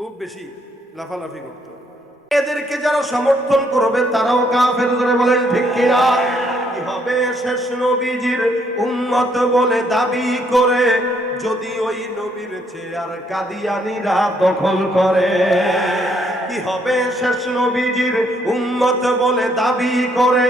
খুব বেশি লাফালাফি করত। এদেরকে যারা সমর্থন করবে, তারাও কাফের ধরে বলেন, ঠিক কিনা হবে শেষ নবীজির উম্মত বলে দাবি করে, যদি ওই নবীর চেয়ে আর কাদিয়ানিরা দখল করে। কি হবে? শেষ নবীজির উম্মত বলে দাবি করে,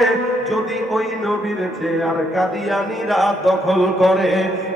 যদি ওই নবীর চেয়ার কাদিয়ানিরা দখল করে,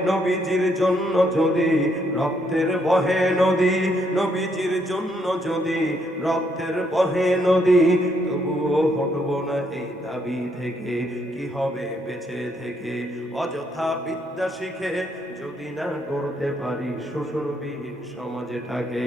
নবীজির জন্য যদি রক্তের বহে নদী, নবীজির জন্য যদি রক্তের বহে নদী, তবুও হটব না এই দাবি থেকে। কি হবে বেঁচে থেকে? অযথা বিদ্যা শিখে যদি না করতে পারি শোষণবিহীন সমাজেটাকে।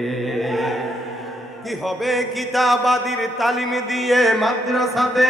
কি হবে কিতাবাদির তালিম দিয়ে মাদ্রাসাতে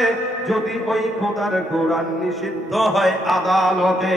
যদি ওই খোদার কোরআন নিষিদ্ধ হয় আদালতে?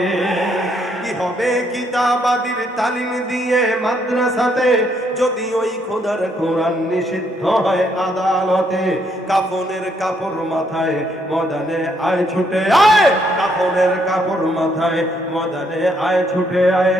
কি হবে কিতাবাদির তালিম দিয়ে মাদ্রাসাতে যদি ওই খোদার কোরআন নিষিদ্ধ হয় আদালতে? কাফনের কাপড় মাথায় ময়দানে আয়, ছুটে আয়। কাফনের কাপড় মাথায় ময়দানে আয়, ছুটে আয়।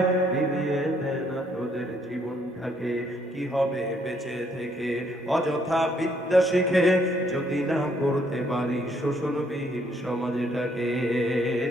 জীবনটাকে কি হবে বেঁচে থেকে? অযথা বিদ্যা শিখে যদি না করতে পারি শোষণবিহীন সমাজটাকে।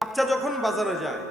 বাচ্চা যখন বাজারে যায়,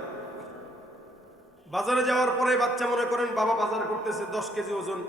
বাজারে যাওয়ার পরে বাচ্চা মনে করেন বাবা বাজার করতেছে দশ কেজি ওজন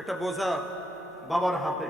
একটা বোঝা বাবার হাতে।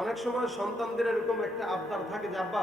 অনেক সময় সন্তানদের এরকম একটা আবদার থাকে যে, আব্বা,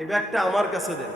এই ব্যাগটা আমার কাছে দেন।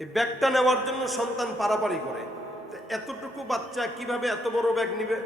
এই ব্যাগটা নেওয়ার জন্য সন্তান পারাপারি করে। এতটুকু বাচ্চা কীভাবে এত বড় ব্যাগ নিবে?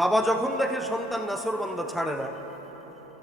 বাবা যখন দেখে সন্তান নাসর বান্দা ছাড়ে না,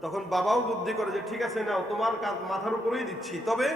তখন বাবাও বুদ্ধি করে যে, ঠিক আছে, নাও, তোমার মাথার উপরেই দিচ্ছি। তবে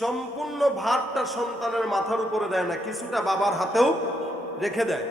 সম্পূর্ণ ভারটা সন্তানের মাথার উপরে দেয় না, কিছুটা বাবার হাতেও রেখে দেয়।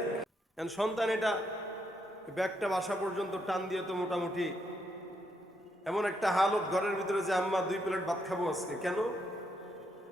কারণ সন্তান এটা ব্যাগটা বাসা পর্যন্ত টান দিয়ে তো মোটামুটি এমন একটা হালত ঘরের ভিতরে যে, আম্মা, দুই প্লেট ভাত খাব আজকে। কেন?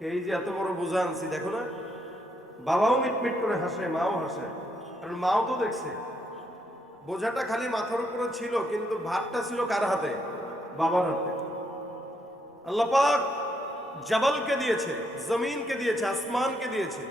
এই যে এত বড় বোঝা আনছি, দেখো না? বাবাও মিটমিট করে হাসে, মাও হাসে। কারণ মাও তো দেখছে, বোঝাটা খালি মাথার উপরে ছিল, কিন্তু ভাতটা ছিল কার হাতে? বাবার হাতে। আল্লাহ পাক জাবালকে দিয়েছে, জমিনকে দিয়েছে, আসমানকে দিয়েছে।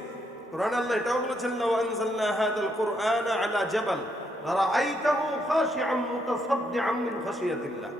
কোরআন আল্লাহ এটাও বলেছেন, লাউ আনজালনা হাদাল কুরআন আলা জাবাল, লারাআইতাহু খাশিআম মুতাসাদ্দিআম মিন খাশিয়াতিল্লাহ।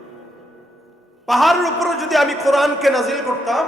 পাহাড়ের উপরে যদি আমি কোরআনকে নাজিল করতাম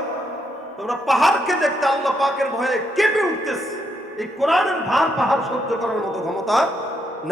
তোমরা পাহাড়কে দেখতে আল্লাহ পাকের ভয়ে কেঁপে উঠতেছে। এই কোরআনের ভার পাহাড় সহ্য করার মতো ক্ষমতা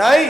নাই।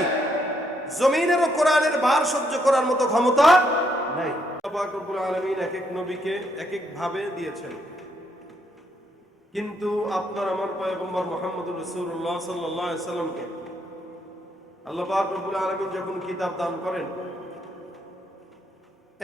জমিনেরও কোরআনের ভার সহ্য করার মতো ক্ষমতা নাই। এক এক নবীকে এক দিয়েছেন। কিন্তু আপনার আমার যখন কিতাব দান করেন,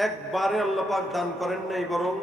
একবারে আল্লাহ পাক দান করেন নাই বরং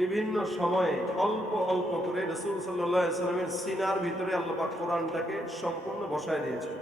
বিভিন্ন সময়ে অল্প অল্প করে রসুল সাল্লামের সিনার ভিতরে আল্লাহ পাক কোরআনটাকে সম্পূর্ণ বসায় দিয়েছে।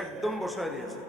একদম বসায় দিয়েছে।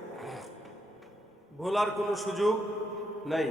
ভোলার কোনো সুযোগ নাই।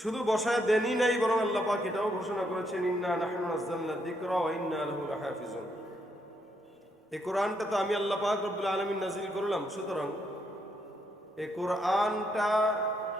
শুধু বসায় দেনই নাই, বরং আল্লাহ পাক এটাও ঘোষণা করেছেন, ইন্না নাহনু নাযালনা যিকরা ওয়া ইন্না লাহু লাহাফিজুন। এই কোরআনটা তো আমি আল্লাহ পাক রব্বুল আলামিন নাজিল করলাম। সুতরাং এই কোরআনটা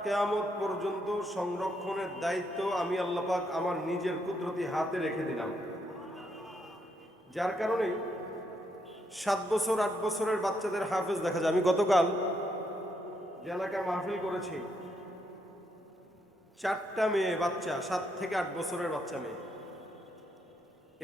কেয়ামত পর্যন্ত সংরক্ষণের দায়িত্ব আমি আল্লাপাক আমার নিজের কুদরতি হাতে রেখে দিলাম। যার কারণেই সাত বছর, আট বছরের বাচ্চাদের হাফেজ দেখা যায়। আমি গতকাল যে এলাকায় মাহফিল করেছি, চারটা মেয়ে বাচ্চা, সাত থেকে আট বছরের বাচ্চা মেয়ে।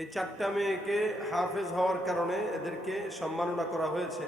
এই চারটা মেয়েকে হাফেজ হওয়ার কারণে এদেরকে সম্মাননা করা হয়েছে।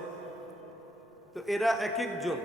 তো এরা এক একজন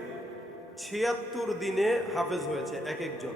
ছিয়াত্তর দিনে হাফেজ হয়েছে এক একজন।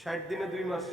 ষাট দিনে দুই মাস,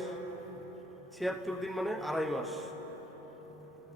ছিয়াত্তর দিন মানে আড়াই মাস।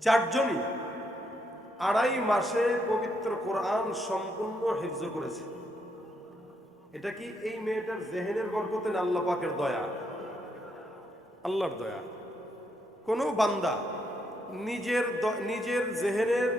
চারজনই আড়াই মাসে পবিত্র কোরআন সম্পূর্ণ হিফজ করেছে। এটা কি এই মেয়েটার জেহেনের বরকতে না আল্লাহ পাকের দয়া? আল্লাহর দয়া। কোনো বান্দা নিজের নিজের জেহেনের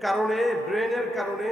কারণে, ব্রেনের কারণে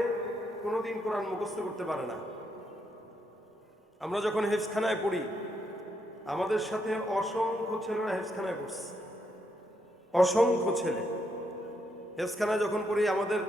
কোনোদিন কোরআন মুখস্থ করতে পারে না। আমরা যখন হেফসখানায় পড়ি, আমাদের সাথে অসংখ্য ছেলেরা হেফসখানায় পড়ছে। অসংখ্য ছেলে। হেফসখানায় যখন পড়ি, আমাদের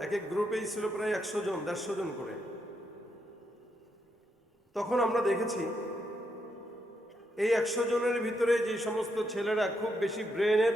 এক এক গ্রুপেই ছিল প্রায় একশো জন, দেড়শো জন করে। তখন আমরা দেখেছি, এই একশো জনের ভিতরে যে সমস্ত ছেলেরা খুব বেশি ব্রেনের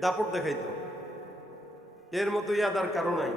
দাপট দেখাইত। এর মতো ইয়াদার কারণ নাই।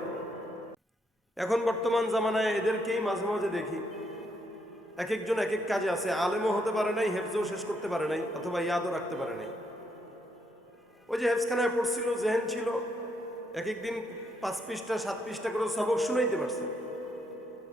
এখন বর্তমান জামানায় এদেরকেই মাঝে মাঝে দেখি। এক একজন এক এক কাজে আছে, আলেমও হতে পারে নাই, হেফজও শেষ করতে পারে নাই, অথবা ইয়াদও রাখতে পারে নাই। ওই যে হেফসখানায় পড়ছিল, জেহেন ছিল এক একদিন পাঁচ পৃষ্ঠা, সাত পৃষ্ঠা করে সবক শুনাইতে পারছে।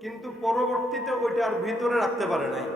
কিন্তু পরবর্তীতে ওইটা আর ভিতরে রাখতে পারে নাই।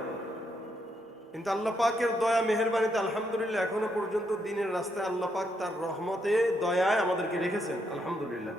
কিন্তু আল্লাহ পাকের দয়া, মেহরবানিতে আলহামদুলিল্লাহ এখনও পর্যন্ত দিনের রাস্তায় আল্লাহ পাক তার রহমতে, দয়ায় আমাদেরকে রেখেছেন, আলহামদুলিল্লাহ।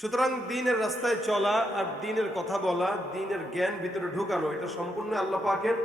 সুতরাং দিনের রাস্তায় চলা আর দিনের কথা বলা, দিনের জ্ঞান ভিতরে ঢুকানো, এটা সম্পূর্ণ আল্লাহ পাকের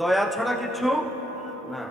দয়া ছাড়া কিছু না।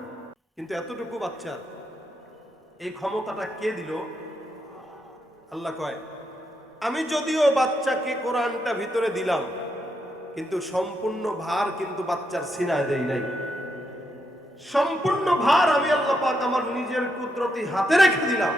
কিন্তু এতটুকু বাচ্চার এই ক্ষমতাটা কে দিল? আল্লাহ কয়, আমি যদিও বাচ্চাকে কোরআনটা ভিতরে দিলাম, কিন্তু সম্পূর্ণ ভার কিন্তু বাচ্চার সিনায় দেই নাই। সম্পূর্ণ ভার আমি আল্লাহ পাক আমার নিজের কুদরতি হাতে রেখে দিলাম।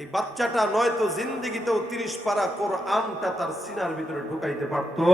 এই বাচ্চাটা নয়তো জিন্দিগিতেও তিরিশ পারা কোরআনটা তার সিনার ভিতরে ঢুকাইতে পারতো।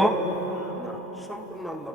সম্পূর্ণ আল্লাহ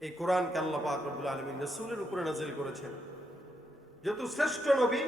এই কোরআনকে আল্লাহ পাক রব্বুল আলামিন রাসূলের উপরে নাজিল করেছেন। যেহেতু শ্রেষ্ঠ নবী,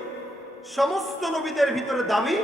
সমস্ত নবীদের ভিতরে দামি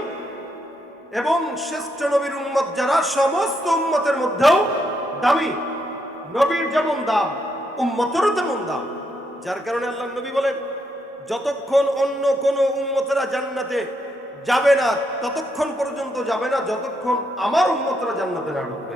এবং শ্রেষ্ঠ নবীর উম্মত যারা, সমস্ত উম্মতের মধ্যেও দামি। নবীর যেমন দাম, উম্মতেরও তেমন দাম। যার কারণে আল্লাহ নবী বলেন যতক্ষণ অন্য কোন উন্মতরা জান্নাতে যাবে না, ততক্ষণ পর্যন্ত যাবে না, যতক্ষণ আমার উন্মতরা জান্নাতে না ঢুকবে।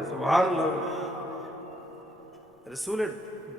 রসুলের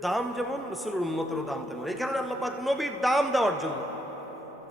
দাম যেমন, রসুলের উন্মতের দাম তেমন। এই কারণে আল্লাহ পাক নবীর দাম দেওয়ার জন্য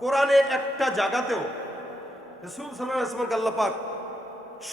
কোরআনে একটা জায়গাতেও রসুল সাল্লাহ আল্লাহ পাক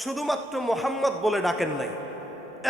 শুধুমাত্র মোহাম্মদ বলে ডাকেন নাই,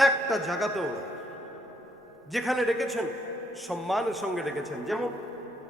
একটা জায়গাতেও যেখানে ডেকেছেন, সম্মানের সঙ্গে ডেকেছেন। যেমন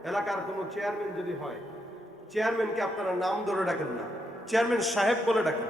এলাকার কোনো চেয়ারম্যান যদি হয়, চেয়ারম্যানকে আপনারা নাম ধরে ডাকেন না, চেয়ারম্যান সাহেব বলে ডাকেন।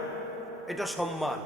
এটা সম্মান।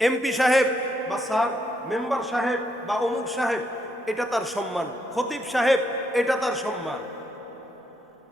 এমপি সাহেব বা স্যার, মেম্বার সাহেব বা অমুক সাহেব, এটা তার সম্মান। খতিব সাহেব, এটা তার সম্মান।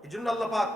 এই জন্য আল্লাহ পাক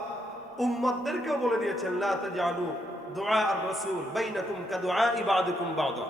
উম্মতদেরকেও বলে দিয়েছেন, লা তাজালু দুআ আর রাসূল বাইনাকুম কাদুআ ইবাদুকুম বাদা।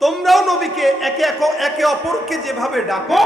তোমরাও নবীকে একে একে অপরকে যেভাবে ডাকো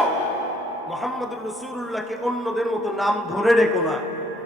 মোহাম্মদুর রসুল্লাহকে অন্যদের মতো নাম ধরে ডেকো না।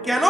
কেন?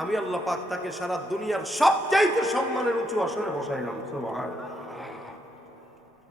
আমি আল্লাহ পাক তাকে সারা দুনিয়ার সবচাইতে সম্মানের উঁচু আসনে বসাইলাম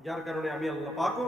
যার কারণে আমি আল্লাহ পাকও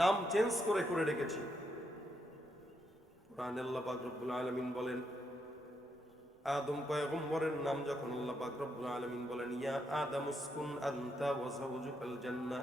নাম চেঞ্জ করে করে রেখেছি আদম পয়গম্বরের নাম যখন আল্লাহ পাক রব্বুল আলামিন বলেন, ইয়া আদম উসকুন আনতা জান্নাহ।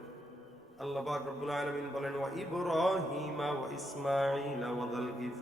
আল্লাহ পাক রব্বুল আলামিন বলেন, ওয়া ইব্রাহিমা ওয়া ইসমাঈলা ওয়া যালকিফ।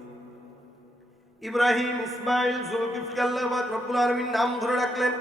ইব্রাহিম ইসমাইল জুলকিফকে আল্লাহ পাক রব্বুল আলামিন নাম ধরে রাখলেন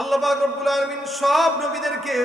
আল্লাহ পাক রব্বুল আলামিন সব নবীদেরকে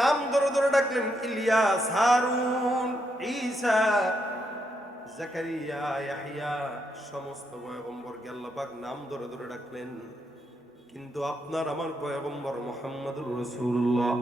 নাম ধরে ধরে ডাকলেন, ইলিয়াস, হারুন, ঈসা, জাকারিয়া ইয়াহইয়া সমস্ত পয়গম্বরকে আল্লাহ পাক নাম ধরে ধরে ডাকলেন। কিন্তু আপনার আমার পয়গম্বর মোহাম্মদুর রসুল্লাহ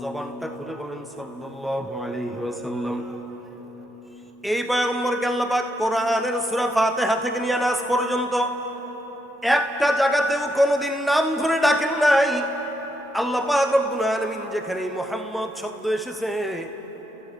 জবানটা খুলে বলেন সাল্লাল্লাহু এই পয়গম্বরকে আল্লাহ কোরআনের সূরা ফাতিহা থেকে নিয়ে নাস পর্যন্ত একটা জায়গাতেও কোনোদিন নাম ধরে ডাকেন নাই। আল্লাহ পাক রব্বুল যেখানে মুহাম্মদ শব্দ এসেছে,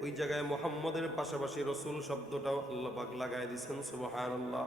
ওই জায়গায় মোহাম্মদের পাশাপাশি রসুল শব্দটাও আল্লাহ পাক লাগায় দিয়েছেন, সুবহানাল্লাহ।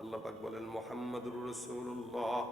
আল্লাহ পাক বলেন মুহাম্মাদুর রাসূলুল্লাহ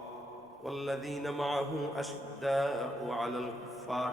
والذين معه أشداء على الكفار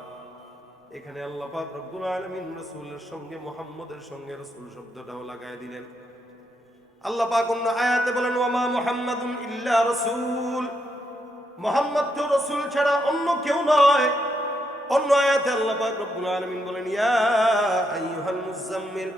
এখানে আল্লাহ পাক রব্বুল আলামিন রাসূলের সঙ্গে মুহাম্মদের সঙ্গে রাসূল শব্দটাও লাগায় দিলেন আল্লাহ পাক অন্য আয়াতে বলেন ওয়ামা মুহাম্মাদুন ইল্লা রাসূল মুহাম্মদ তো রাসূল ছাড়া অন্য কেউ নয় অন্য আয়াতে আল্লাহ পাক রব্বুল আলামিন বলেন ইয়া আইয়ুহাল মুজাম্মিল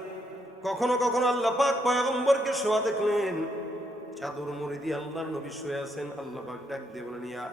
কখনো কখনো আল্লাহ পাক পয়গম্বরকে শোয়া দেখলেন চাদর মুড়ি দিয়ে আল্লাহর নবী শুয়ে আছেন, আল্লাহ পাক ডাক দিয়ে বলেন, ইয়া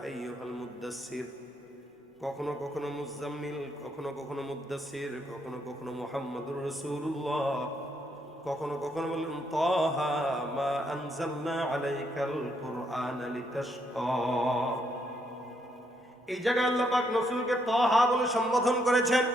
কখনো কখনো মুজাম্মিল, কখনো কখনো মুদ্দাসির কখনো কখনো মুহাম্মাদুর রাসূলুল্লাহ। কখনো কখনো বললেন তহা মা আলাইকাল এই জায়গায় আল্লাহ পাক নসুলকে তহা বলে সম্বোধন করেছেন।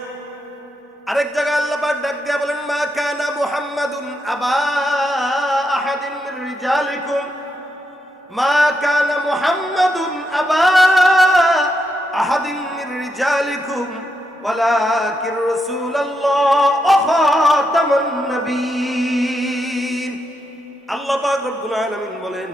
আরেক জায়গায় আল্লাহ পাক ডাক দিয়া বলেন, মা কানা মুহাম্মাদুন আবা। আহাদিন মির রিজালিকুম মা কানা মুহাম্মাদুন আবা আহাদিন মির রিজালিকুম ولكن رسول الله وخاتم النبيين আল্লাহ পাক রব্বুল আলামিন বলেন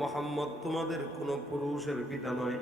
মোহাম্মদ তোমাদের কোনো পুরুষের পিতা নয়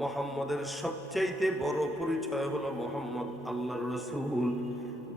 মোহাম্মদের সবচাইতে বড় পরিচয় হলো মোহাম্মদ আল্লাহর রসুল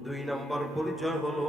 দুই নম্বর পরিচয় হলো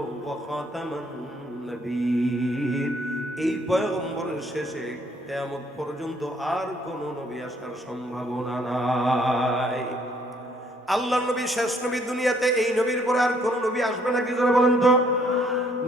এই পয়গম্বরের শেষে কিয়ামত পর্যন্ত আর কোন নবী আসার সম্ভাবনা নাই। আল্লাহ নবী, শেষ নবী দুনিয়াতে, এই নবীর পরে আর কোন নবী আসবে না কি জোরে বলেন তো?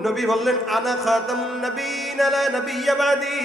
নবী বললেন, আনা খাতামুন নবীন লা নবিয়্যা বাদি।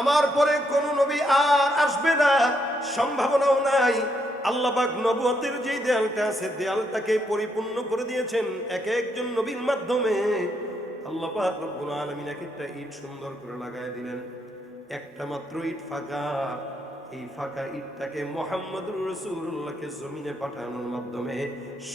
আমার পরে কোন নবী আর আসবে না, সম্ভাবনাও নাই। আল্লাহ পাক নবুয়তের যে দেয়ালটা আছে, দেয়ালটাকে পরিপূর্ণ করে দিয়েছেন এক একজন নবীর মাধ্যমে। রব্বুল আলামিন এক একটা ইট সুন্দর করে লাগায় দিলেন। একটা মাত্র ইট ফাঁকা। এই ফাঁকা ইটটাকে মোহাম্মদুর রসুল্লাহকে জমিনে পাঠানোর মাধ্যমে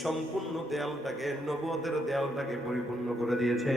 সম্পূর্ণ দেয়ালটাকে নবদের দেয়ালটাকে পরিপূর্ণ করে দিয়েছে।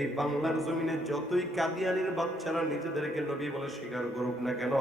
এই বাংলার জমিনে যতই কাদিয়ানির বাচ্চারা নিজেদেরকে নবী বলে স্বীকার করুক না কেন,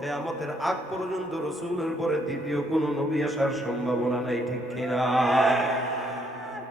কেয়ামতের আগ পর্যন্ত রসুলের পরে দ্বিতীয় কোনো নবী আসার সম্ভাবনা নাই, ঠিক কিনা?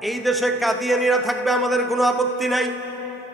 এই দেশে কাদিয়ানিরা থাকবে, আমাদের কোনো আপত্তি নাই।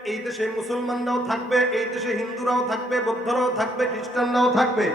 এই দেশে মুসলমানরাও থাকবে, এই দেশে হিন্দুরাও থাকবে, বৌদ্ধরাও থাকবে, খ্রিস্টানরাও থাকবে।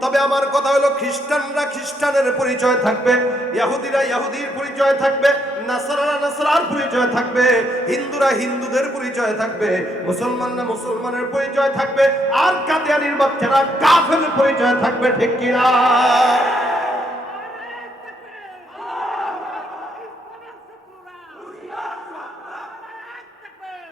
তবে আমার কথা হলো খ্রিস্টানরা খ্রিস্টানের পরিচয় থাকবে ইহুদিরা ইহুদির পরিচয় থাকবে, নাসারারা নাসারার পরিচয় থাকবে, হিন্দুরা হিন্দুদের পরিচয় থাকবে, মুসলমানরা মুসলমানের পরিচয় থাকবে, আর কাদিয়ানির বাচ্চারা কাফের পরিচয় থাকবে, ঠিক কিনা?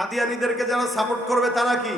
কাদিয়ানিদেরকে যারা সাপোর্ট করবে তারা কি?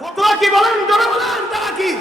ফতোয়া কি বলেন জোরে বলেন তারা কি?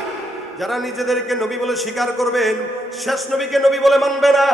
যারা নিজেদেরকে নবী বলে স্বীকার করবেন শেষ নবীকে নবী বলে মানবে না।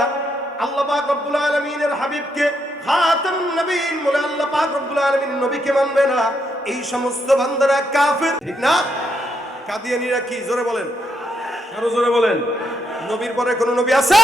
আল্লাহ পাক রব্বুল আলামিনের হাবিবকে খাতাম নবীন বলে আল্লাহ পাক রব্বুল আলামিন নবীকে মানবে না। এই সমস্ত বান্দারা কাফের ঠিক না? কাদিয়ানিরা কি জোরে বলেন। আরও জোরে বলেন। নবীর পরে কোন নবী আছে?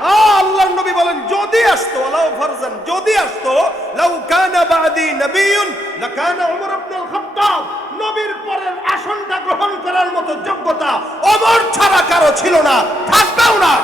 আল্লাহর নবী বলেন, যদি আসতো লাউ ফারজান, যদি আসতো, লাউ কানা বাদি নবিয়ুন, লাকানা ওমর ইবনে খাত্তাব নবীর পরের আসনটা গ্রহণ করার মতো যোগ্যতা ওমর ছাড়া কারও ছিল না, থাকবেও না।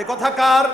এই কথা কার?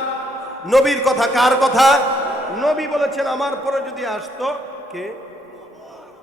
নবীর কথা কার কথা? নবী বলেছেন, আমার পরে যদি আসতো, কে?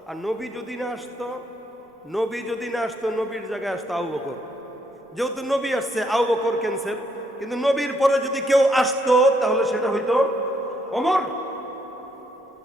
আর নবী যদি না আসতো, নবী যদি না আসতো, নবীর জায়গায় আসতো আবু বকর। যেহেতু নবী আসছে, আবু বকর ক্যান্সেল। কিন্তু নবীর পরে যদি কেউ আসতো, তাহলে সেটা হইতো অমর।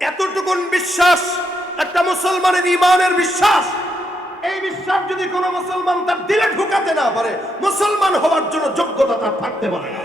এতটুকুন বিশ্বাস, একটা মুসলমানের ইমানের বিশ্বাস। এই বিশ্বাস যদি কোনো মুসলমান তার দিলে ঢুকাতে না পারে, মুসলমান হওয়ার জন্য যোগ্যতা তার থাকতে পারে না।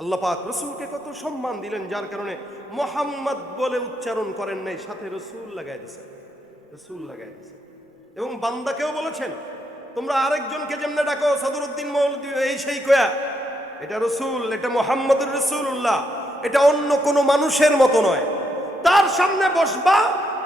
আল্লাহ পাক রসুলকে কত সম্মান দিলেন, যার কারণে মোহাম্মদ বলে উচ্চারণ করেন নাই, সাথে রসুল লাগাই দিয়েছেন রসুল লাগাই দিয়েছেন এবং বান্দাকেও বলেছেন তোমরা আরেকজনকে যেমনে ডাকো সদরুদ্দিন মৌলদি এই সেই কয়া, এটা রসুল, এটা মোহাম্মদুর রসুল্লাহ এটা অন্য কোনো মানুষের মতো নয়। তার সামনে বসবা,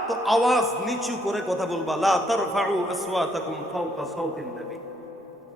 তো আওয়াজ নিচু করে কথা বলবা, লা সাউতিন নবী।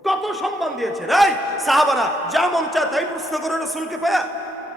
কত সম্মান দিয়েছে এই সাহাবারা, যা মন চায় তাই প্রশ্ন করে রসুলকে পায়া।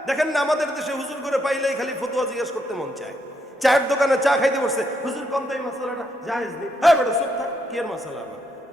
দেখেন না, আমাদের দেশে হুজুর করে পাইলেই খালি ফতুয়া জিজ্ঞেস করতে মন চায়। চায়ের দোকানে চা খাইতে বসছে হুজুর, কোন তাই মশলাটা জায়েজ নেই? হ্যাঁ বেটা, চুপ থাক, কি এর মশলা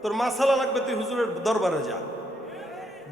তোর মশলা লাগবে, তুই হুজুরের দরবারে যা।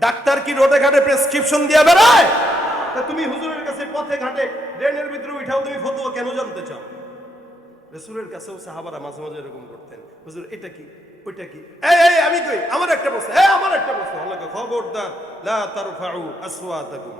ডাক্তার কি রোডে ঘাটে প্রেসক্রিপশন দিয়ে বেড়ায়? তা তুমি হুজুরের কাছে পথে ঘাটে ড্রেনের ভিতরে উঠাও, তুমি ফতুয়া কেন জানতে চাও? রসুলের কাছেও সাহাবারা মাঝে মাঝে এরকম করতেন। হুজুর, এটা কি? ওইটা কি? এই এই, আমি কই? আমার একটা প্রশ্ন। হ্যাঁ আমার একটা প্রশ্ন। আল্লাহ খবরদার, লা তারফাউ আসওয়াতাকুম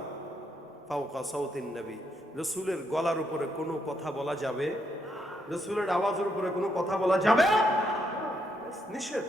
ফাওকা সাউতিন নবী। রসুলের গলার উপরে কোনো কথা বলা যাবে? রসুলের আওয়াজের উপরে কোনো কথা বলা যাবে? নিষেধ।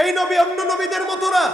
এই নবী অন্য নবীদের মতো না।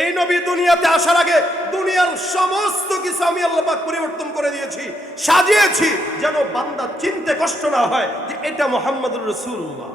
এই নবী দুনিয়াতে আসার আগে দুনিয়ার সমস্ত কিছু আমি আল্লাপাক পরিবর্তন করে দিয়েছি, সাজিয়েছি, যেন বান্দা চিনতে কষ্ট না হয় যে এটা মোহাম্মদুর রসুল্লাহ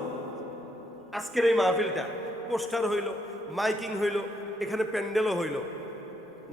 আজকের এই মাহফিলটা পোস্টার হইল, মাইকিং হইল, এখানে প্যান্ডেলও হইল,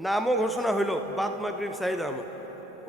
নামও ঘোষণা হইল, বাদ মাগরিব সাইদ আহমদ।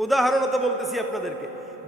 উদাহরণত বলতেছি আপনাদেরকে।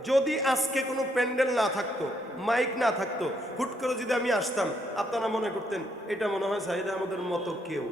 যদি আজকে কোনো প্যান্ডেল না থাকতো, মাইক না থাকতো, হুট করে যদি আমি আসতাম, আপনারা মনে করতেন, এটা মনে হয় সাহিদা আমাদের মতো কেউ।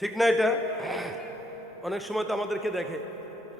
ঠিক না এটা? অনেক সময় তো আমাদেরকে দেখে।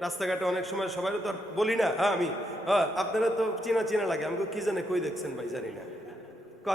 রাস্তাঘাটে অনেক সময় সবাই তো আর বলি না হ্যাঁ আমি। হ্যাঁ আপনারা তো চেনা চেনা লাগে, আমাকে কি জানে কই দেখছেন ভাই, জানি না।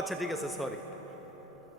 আচ্ছা ঠিক আছে সরি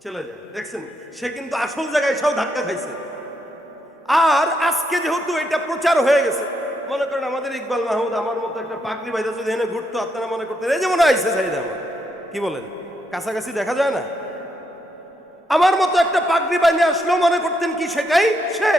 চলে যায় দেখছেন? সে কিন্তু আসল জায়গায় সব ধাক্কা খাইছে। আর আজকে যেহেতু এটা প্রচার হয়ে গেছে মনে করেন আমাদের ইকবাল মাহমুদ আমার মতো একটা পাকরি ভাইদা যদি এনে ঘুরতো, আপনারা মনে করতেন, এই যেমন আইসে চাহিদা আমার কি বলেন? কাছাকাছি দেখা যায় না? আমার মতো একটা পাগড়ি বাইনে আসলেও মনে করতেন কি সেটাই? সে।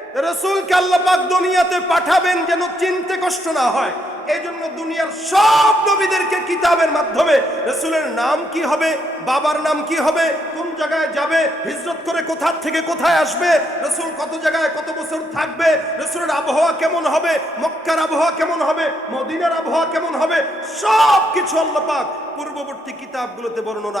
রসুলকে আল্লাহ পাক দুনিয়াতে পাঠাবেন যেন চিনতে কষ্ট না হয়। এই জন্য দুনিয়ার সব নবীদেরকে কিতাবের মাধ্যমে রসুলের নাম কি হবে, বাবার নাম কি হবে, কোন জায়গায় যাবে, হিজরত করে কোথা থেকে কোথায় আসবে, রসুল কত জায়গায় কত বছর থাকবে, রসুলের আবহাওয়া কেমন হবে, মক্কার আবহাওয়া কেমন হবে, মদিনার আবহাওয়া কেমন হবে, সব কিছু আল্লাহ পাক পূর্ববর্তী কিতাবগুলোতে বর্ণনা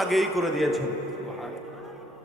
আগেই করে দিয়েছেন।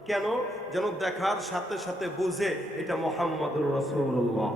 কেন? যেন দেখার সাথে সাথে বুঝে এটা মোহাম্মদুর রাসূলুল্লাহ।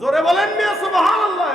জোরে বলেন মিয়া সুবহানাল্লাহ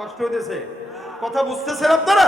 কষ্ট হইতেছে। কথা বুঝতেছেন আপনারা?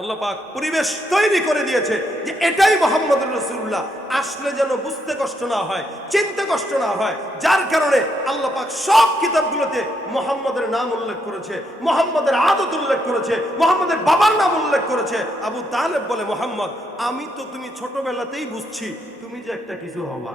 আল্লাহ পাক পরিবেশ তৈরি করে দিয়েছে যে এটাই মোহাম্মদুর রাসূলুল্লাহ। আসলে যেন বুঝতে কষ্ট না হয়, চিনতে কষ্ট না হয়, যার কারণে আল্লাহ পাক সব কিতাবগুলোতে মোহাম্মদের নাম উল্লেখ করেছে, মোহাম্মদের আদত উল্লেখ করেছে, মোহাম্মদের বাবার নাম উল্লেখ করেছে। আবু তালেব বলে, মোহাম্মদ, আমি তো তুমি ছোটবেলাতেই বুঝছি, তুমি যে একটা কিছু হবা।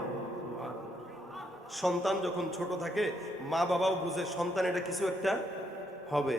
সন্তান যখন ছোট থাকে মা বাবাও বুঝে, সন্তান এটা কিছু একটা হবে।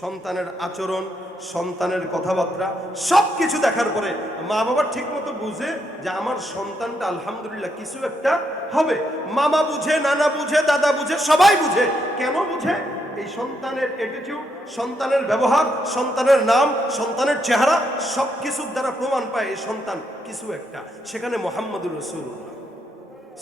সন্তানের আচরণ, সন্তানের কথাবার্তা সব কিছু দেখার পরে মা বাবা ঠিক মতো বুঝে যে আমার সন্তানটা আলহামদুলিল্লাহ কিছু একটা হবে। মামা বুঝে, নানা বুঝে, দাদা বুঝে, সবাই বুঝে। কেন বুঝে? এই সন্তানের অ্যাটিটিউড সন্তানের ব্যবহার, সন্তানের নাম, সন্তানের চেহারা সব কিছুর দ্বারা প্রমাণ পায় এই সন্তান কিছু একটা। সেখানে মোহাম্মদুর রসুল্লাহ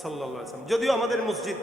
সাল্লাহ যদিও আমাদের মসজিদ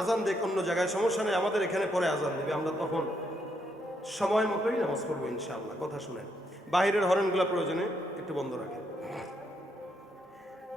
আজান দেখ অন্য জায়গায় সমস্যা নেই, আমাদের এখানে পরে আজান দেবে, আমরা তখন সময় মতোই নামাজ পড়ব ইনশাআল্লাহ। কথা শুনেন। বাহিরের হরণগুলো প্রয়োজনে একটু বন্ধ রাখেন।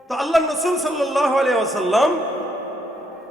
তো আল্লাহ রসুল সাল্লাহ আলিয়াসাল্লাম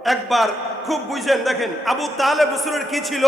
একবার খুব বুঝেন, দেখেন, আবু তালেব রসুলের কি ছিল?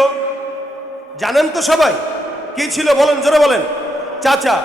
জানেন তো সবাই? কি ছিল বলেন, জোরে বলেন। চাচা,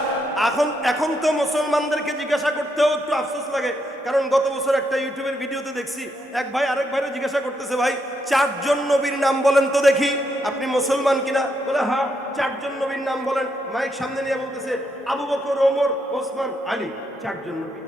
এখন এখন তো মুসলমানদেরকে জিজ্ঞাসা করতেও একটু আফসোস লাগে। কারণ গত বছর একটা ইউটিউবের ভিডিওতে দেখছি এক ভাই আরেক ভাইরও জিজ্ঞাসা করতেছে ভাই চারজন নবীর নাম বলেন তো দেখি আপনি মুসলমান কিনা? বলে হ্যাঁ চারজন নবীর নাম বলেন। মাইক সামনে নিয়ে বলতেছে আবু বকর ওমর ওসমান আলী চারজন নবী।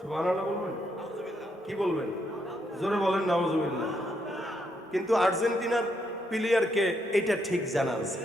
সুবহানাল্লাহ বলবেন? কি বলবেন? জোরে বলেন নাউজুবিল্লাহ। কিন্তু আর্জেন্টিনার প্লেয়ারকে এটা ঠিক জানা আছে।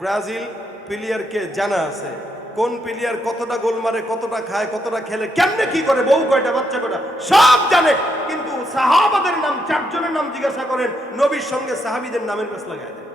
ব্রাজিল প্লেয়ারকে জানা আছে? কোন প্লেয়ার কতটা গোল মারে কতটা খায় কতটা খেলে কেমনে কি করে বউ কয়টা বাচ্চা কয়টা সব জানে। কিন্তু সাহাবাদের নাম চারজনের নাম জিজ্ঞাসা করেন নবীর সঙ্গে সাহাবিদের নামের পেছ লাগায় দেন।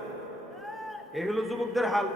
এই হলো যুবকদের হাল।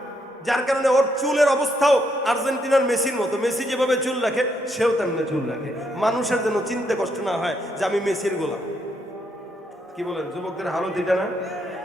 যার কারণে ওর চুলের অবস্থাও আর্জেন্টিনার মেসির মতো। মেসি যেভাবে চুল রাখে সেও তেমনি চুল রাখে। মানুষের যেন চিনতে কষ্ট না হয় যে আমি মেসির গোলাম। কি বলেন যুবকদের হালত এটা না?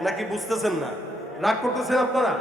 নাকি বুঝতেছেন না? রাগ করতেছেন আপনারা?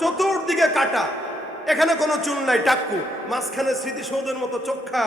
চতুর্দিকে কাটা। এখানে কোনো চুল নাই, টাক্কু। মাঝখানে স্মৃতিসৌধের মতো চোখা।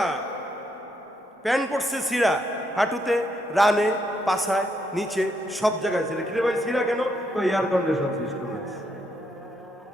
প্যান্ট পড়ছে সিরা, হাঁটুতে, রানে পাশায় নিচে, সব জায়গায় সিরা। কিরে ভাই, সিরা কেন? এয়ার কন্ডিশন সিস্টেম আছে।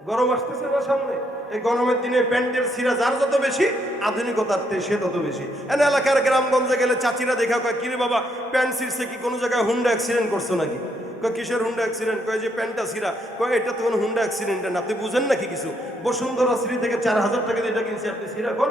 গরম আসতেছে না সামনে? এই গরমের দিনে প্যান্টের সিরা যার যত বেশি, আধুনিকতার সে তত বেশি। এনে এলাকার গ্রামগঞ্জে গেলে চাচিরা দেখা কিরে বাবা, প্যান্ট সিরছে কি? কোনো জায়গায় হুন্ডা অ্যাক্সিডেন্ট করছ নাকি? কয় কিসের হুন্ডা অ্যাক্সিডেন্ট কয় যে প্যান্টটা সিরা? কয় এটা তো কোনো হুন্ডা অ্যাক্সিডেন্ট না। আপনি বুঝেন নাকি কিছু? বসুন্ধরা শ্রী থেকে চার হাজার টাকা দিয়ে এটা কিনছি আপনি। সিরা কোন?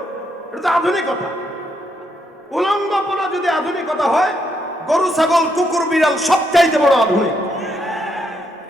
এটা তো আধুনিকতা। উলঙ্গপনা যদি আধুনিকতা হয়, গরু, ছাগল, কুকুর, বিড়াল সব চাইতে বড় আধুনিক।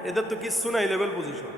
এদের তো কিচ্ছু নাই লেভেল পজিশন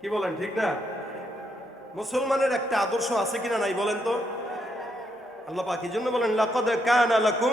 কি বলেন, ঠিক না? মুসলমানের একটা আদর্শ আছে কিনা নাই বলেন তো? আল্লাহ পাক জন্য বলেন, লাকাদ কানা লাকুম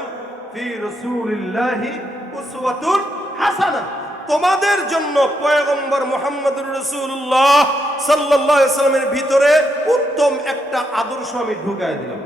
ফি রাসূলিল্লাহি উসওয়াতুন হাসানা, তোমাদের জন্য পয়গম্বর মোহাম্মদ রসুল্লাহ সাল্লাহ ইসলামের ভিতরে উত্তম একটা আদর্শ আমি ঢুকায় দিলাম।